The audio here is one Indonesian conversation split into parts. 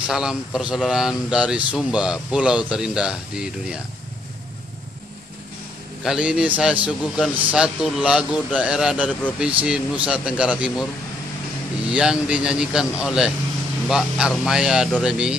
Salam persaudaraan dari Sumba, pulau terindah di dunia. Kali ini saya suguhkan satu lagu daerah dari Provinsi Nusa Tenggara Timur yang dinyanyikan oleh Mbak Armaya Doremi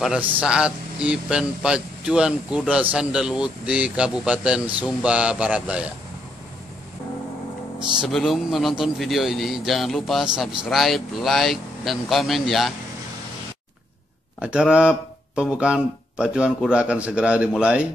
pada saat event pacuan kuda sandalwood di Kabupaten Sumba Barat Daya. Sebelum menonton video ini, jangan lupa subscribe, like, dan komen ya. Acara pembukaan pacuan kuda akan segera dimulai.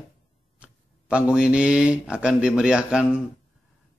Panggung ini akan dimeriahkan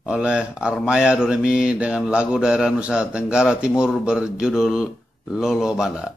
oleh Armaya Doremi dengan lagu daerah Nusa Tenggara Timur berjudul Lolo Banda.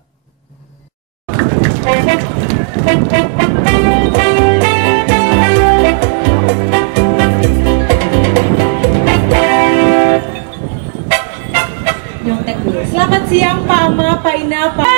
Selamat siang Pak Ma, Pak Ina, Pak.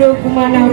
Dodo kumana.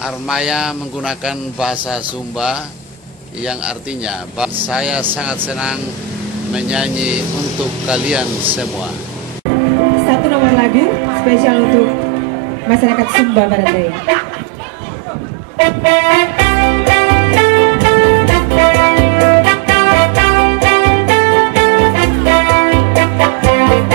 Armaya menggunakan bahasa Sumba yang artinya saya sangat senang menyanyi untuk kalian semua. Satu nomor lagu spesial untuk masyarakat Sumba Barat Daya.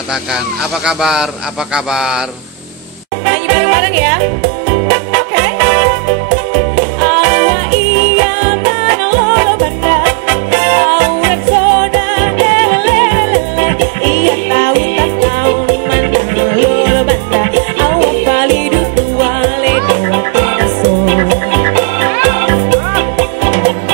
Mengatakan, apa kabar, apa kabar? Nyanyi bareng-bareng ya.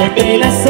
de pelazo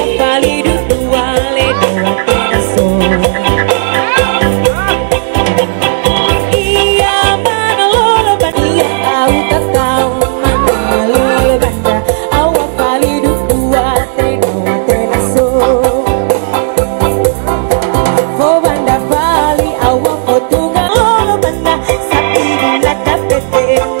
day.